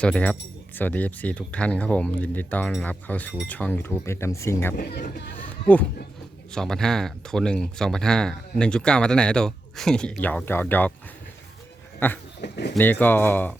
สวัสดีครับ สวัสดี FC ทุกท่านครับผม ยินดีต้อนรับเข้าสู่ช่อง YouTube X d a m s i n g ครับอู้สองพันห้าโทรหนึ่งสองพันห้าหนึ่งจุดเก้ามาตั้งไหนตัวหยอกหยอกหยอกอะนี่ก็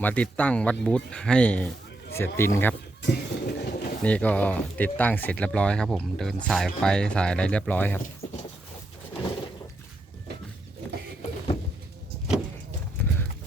มาติดตั้งวัดบูธให้เสียตินครับ นี่ก็ติดตั้งเสร็จเรียบร้อยครับผม เดินสายไฟสายอะไรเรียบร้อยครับ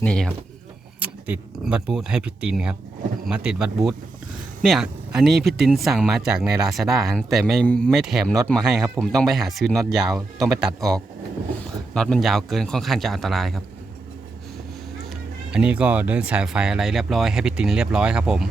นี่ครับ ติดวัดบูธให้พี่ตินครับ มาติดวัดบูธเนี่ย อันนี้พี่ตินสั่งมาจากในลาซาด้าแต่ไม่ไม่แถมน็อตมาให้ครับ ผมต้องไปหาซื้อน็อตยาว ต้องไปตัดออกน็อตมันยาวเกินค่อนข้างจะอันตรายครับ อันนี้ก็เดินสายไฟอะไรเรียบร้อยให้พี่ตินเรียบร้อยครับผม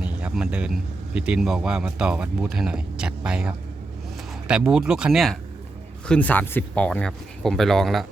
นี่ครับมันเดินพี่ตินบอกว่ามาต่อวัดบูธให้หน่อย จัดไปครับ แต่บูธรถคันเนี้ยขึ้น 30 ปอนด์ครับ ผมไปลองแล้ว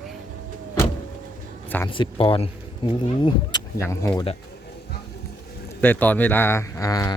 สามสิบปอนด์อู้อย่างโหดอะแต่ตอนเวลาอ่า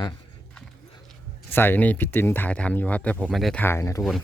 ใส่นี่พี่ตินถ่ายทำอยู่ครับ แต่ผมไม่ได้ถ่ายนะทุกคน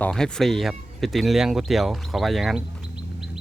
ต่อให้ฟรีครับพี่ตินเลี้ยงก๋วยเตี๋ยวขอว่าอย่างนั้น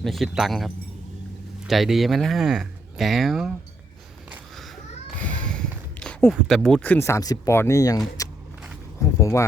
ไม่คิดตังค์ครับ ใจดีไหมล่ะแก้วอู้แต่บูทขึ้น 30 ปอนด์นี่ยัง ผมว่า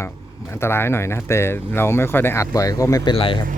อันตรายหน่อยนะ แต่เราไม่ค่อยได้อัดบ่อยก็ไม่เป็นไรครับ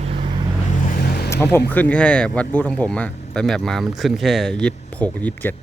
ของผมขึ้นแค่วัดบูธของผมอะไปแมปมามันขึ้นแค่ยี่สิบหกยี่สิบเจ็ด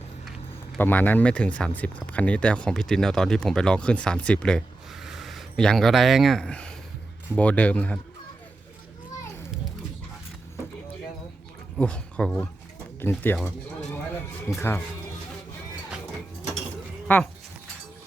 ประมาณนั้นไม่ถึง 30ครับคันนี้แต่ของพี่ตินเอาตอนที่ผมไปลองขึ้น 30 เลยยังก็แรงอะโบเดิมนะครับโอ้โหกินเตี๋ยวครับกินข้าวเอ้า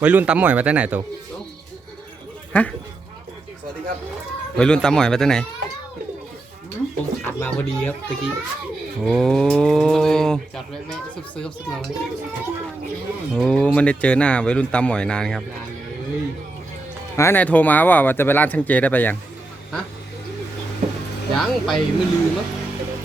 วัยรุ่นตำหมอยมาแต่ไหนตัวฮะ สวัสดีครับวัยรุ่นตำหมอยมาแต่ไหนผมขับมาพอดีครับเมื่อกี้โอ้จัดแวะๆซุบเซิร์ฟสักหน่อยโอ้มันได้เจอหน้าวัยรุ่นตำหมอยนานครับนานเลยอ่านายโทรมาว่าว่าจะไปร้านช่างเจได้ไปยังยังไปไม่ลืมมั้ง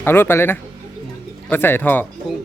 เอารถไปเลยนะอืมไปใส่ท่อคง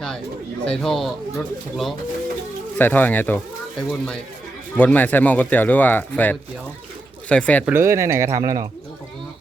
ใช่ใส่ท่อรถหกล้อใส่ท่อยังไงตัวไปวนใหม่บนใหม่ใส่หมองก๋วยเตี๋ยวหรือว่าแฟดก๋วยเตี๋ยว ใส่แฟดไปเลยไหนๆก็ทำแล้วเนาะแล้วขอบคุณครับ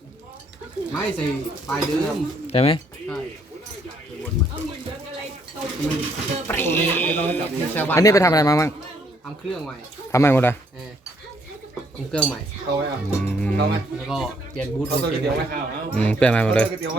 ไม่ใส่ปลายเดิมใช่ไหมใช่ไปวนใหม่ไม่ต้องให้จับที่ชาวบ้านอันนี้ไปทำอะไรมามั่งทำเครื่องใหม่ทำใหม่หมดเลยเออทำเครื่องใหม่เข้าไว้อืมเข้าไหมแล้วก็เปลี่ยนบูทเป็นเกียร์ใหม่อืมเปลี่ยนใหม่หมดเลยเปลี่ยน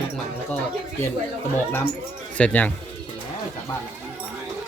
บูทใหม่แล้วก็เปลี่ยนกระบอกดำเสร็จยังแล้วจากบ้าน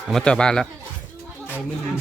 เอามาจอดบ้านแล้วไอ้ไม่ลืม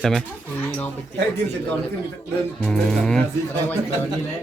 ใช่ไหม พรุ่งนี้น้องไปติดให้กินเสร็จก่อนขึ้นเดินอืเดินตัดมหน้าสีได้เขาวันเดียวนี้แหละ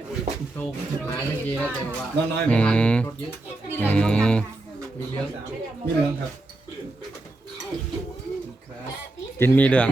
โทรหาเมื่อกี้แล้วแต่ว่าน้อยน้อยอืๆมรถเยอะอืมมีเรื่องมีเหลืองครับครับกินมีเหลือง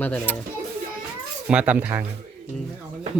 มาแต่ไหนมาตามทางครับอืม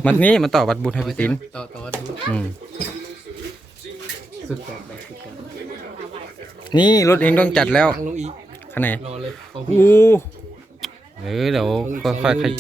มันนี่มันต่อวัดบุญให้พี่ตินต่อต่อดูอืม สุดแบบแบบสุดแบบนี่รถเองต้องจัดแล้วตั้งลงอีกข้างไหนรอเลยของพี่อู้เออเดี๋ยวค่อยๆขย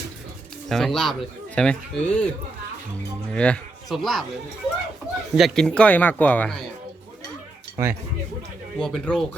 ใช่ไหมส่งลาบเลยใช่ไหมเออเออส่งลาบเลยอยากกินก้อยมากกว่าว่ะไม่อะไม่ วัวเป็นโรค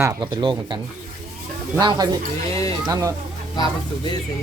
ลาบก็เป็นโรคเหมือนกัน น้ำใครพี่เอ๊ะน้ำรถลาบมันสุกได้สิ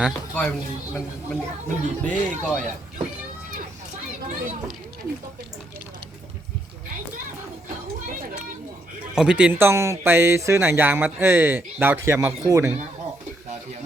ฮะก้อยมันมันมันมันดีบได้ก้อยอะ ของพี่ตินต้องไปซื้อหนังยางมา เอ้ยดาวเทียมมาคู่หนึ่งดาวเทียม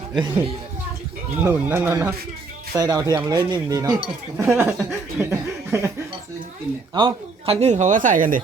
หนุนนั่นนั่นนะใส่ดาวเทียมเลยนิ่มดีเนาะเอ้าคันอื่นเขาก็ใส่กันดิ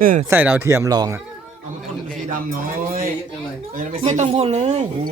เออใส่ดาวเทียมลองอะเอามาพ่นสีดำน้อยเยอะจังเลยเออแล้วไปไม่ต้องพ่นเลยโอ้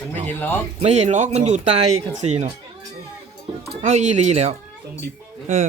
มันไม่เห็นหรอกไม่เห็นล็อกมันอยู่ใต้คันซีเนาะเอาอีหลีแล้ว ต้องดิบเออ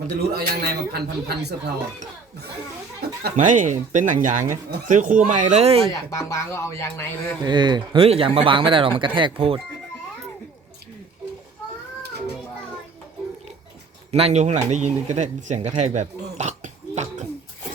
มันจะรู้เอายางในมาพันพันพันเสื้อเผาอะไม่ เป็นหนังยางไง ซื้อคู่ใหม่เลย ถ้าอยากบางๆก็เอายางในเลยเออ เฮ้ย อย่างมาบางไม่ได้หรอก มันกระแทกโพด นั่งอยู่ข้างหลังได้ยินกระแทกเสียงกระแทกแบบตักตัก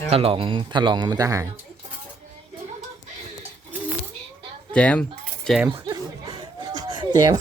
ถ้าลองถ้าลองมันจะหาย แจม แจม แจม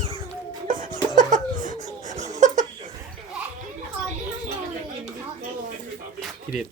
ทีเด็ด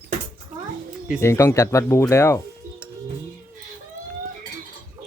เองต้องจัดวัดบูธแล้ว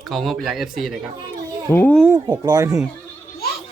เขางบอยาก FC เลยครับหูหกร้อยหนึ่ง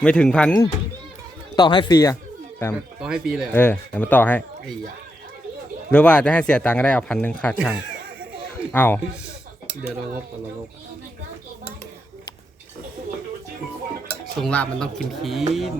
ไม่ถึงพันต่อให้ฟรีอะแต่ต้องให้ฟรีเลยเหรเอออแต่มาต่อให้ไอ้ยะหรือว่าจะให้เสียตังค์ก็ได้เอาพันหนึ่งค่าช่างเอาเดี๋ยวเรางบก่อนเรางบทรงลาบมันต้องกินคีน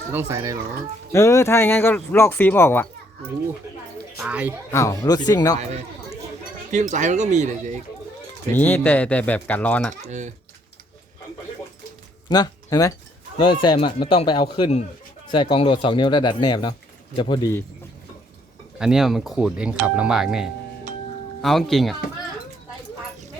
ไม่ต้องใส่อะไรหรอ เออ ถ้าอย่างงั้นก็ลอกฟิล์มออกว่ะ โอ้ ตายอ้าวรถซิ่งเนาะตยลยฟิล์มใสมันก็มีเลยเจ๊นี่แต่แต่แบบกัดร้อนอะเออนะเห็นไหมรถแซมอะมันต้องไปเอาขึ้นใส่กองโหลดสองนิ้วแล้วดัดแนบเนาะจะพอดี อันเนี้ยมันขูดเองขับลำบากแน่เอาจริงอะ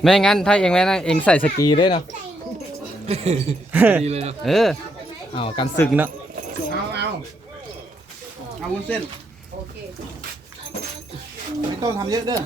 ไม่งั้นถ้าเองแม่นะเองใส่สกีด้วยเนาะดีเลยเนาะเออเอากันศึกเนาะเอาเอาเอาวุ้นเส้น ไม่ต้องทำเยอะเด้อ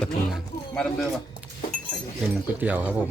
กระทิงมาเดิมๆอะเป็นก๋วยเตี๋ยวครับผม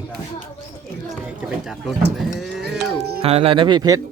จะไปจัดรถแล้วหาอะไรนะพี่เพชร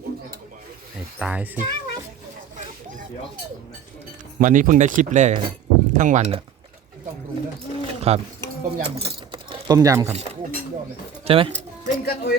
ไอ้ตายสิ วันนี้เพิ่งได้คลิปแรกนะทั้งวันอะต้องปรุงเด้อครับ ต้มยต้มยำครับำโอ้ยอดเลยใช่ไหม เล่นกันเลย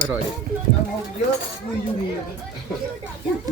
อร่อยดิน้ำหอมเยอะมือยุ่งเลย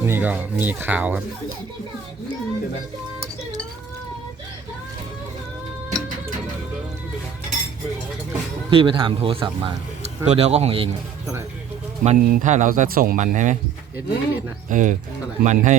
นี่ก็มีขาวครับ พี่ไปถามโทรศัพท์มา ตัวเดียวก็ของเองเท่าไหร่มันถ้าเราจะส่งมันใช่ไหมเอ็ดยี่สิบเอ็ดนะ เออเท่าไหร่มันให้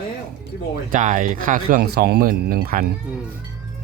แล้วพี่โบยจ่ายค่าเครื่อง 21,000 อืม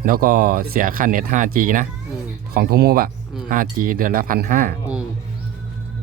แล้วก็เสียค่าเน็ต 5G นะ อืมของทุกมูบอะอืม 5G เดือนละพันห้า อืม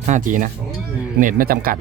5G นะอืมเน็ตไม่จำกัด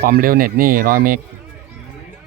ความเร็วเน็ตนี่ร้อยเมก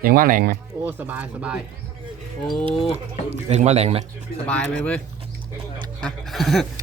เองว่าแรงไหมโอ้สบายสบาย โอ้เองว่าแรงไหมสบายเลยเว้ยฮะ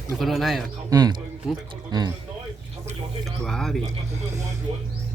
มีคนนวดให้เหรออืมหึอืมว้าพี่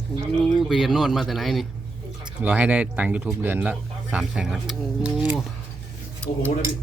อู้ไปเรียนนวดมาแต่ไหนนี่เราให้ได้ตังค์ YouTube เดือนละสามแสนครับ โอ้โอ้โหเลยพี่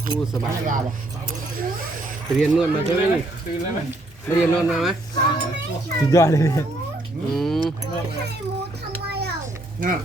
โหสบายลาบอะไป เรียนนวดมาใช่ไหมนี่ตื่นแล้วไหมไปเรียนนวดมาไหมสุดยอดเลยอืมเนี่ย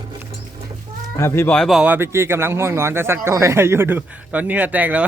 อะพี่บอยบอกว่าพี่กี้กำลังห่วงนอนแต่ซัดกาแฟอยู่ดู ตอนนี้เหงื่อแตกแล้ว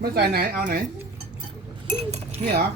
ไม่ใส่ไหน เอาไหน นี่เหรอ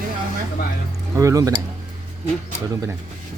นี่เอาไหมสบายนะเอาไปรุ่นไปไหนไปรุ่นไปไหน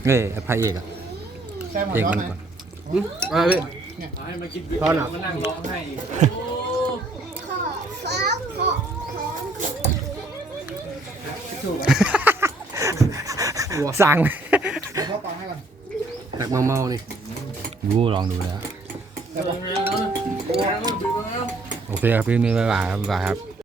เอ้ยพระเอกอะใส่หมดเอกร้ อมันนไหนก่อนอืมอะไรพี่ทอนเหรอวัวสั่งเดี๋ยวเขาปังให้กันแตกเมาๆนี่ดูลองดูแล้วแต่ปังโอเคครับพี่มีบ๊ายบายครับบ๊ายบายครับ